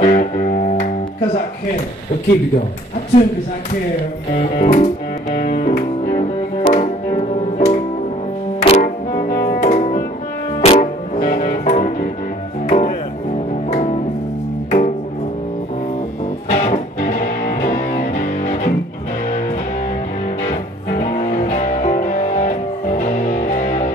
because I care. Well, keep it going. I tune because I care.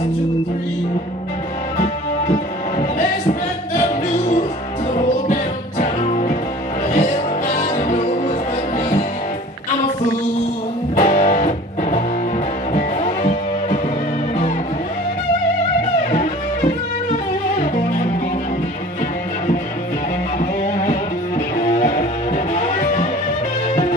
potential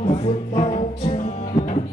own football team.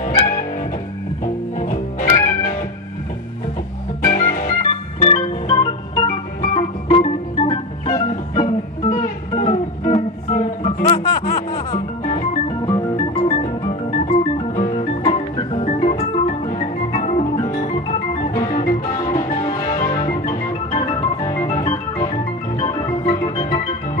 Música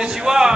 Yes, you are.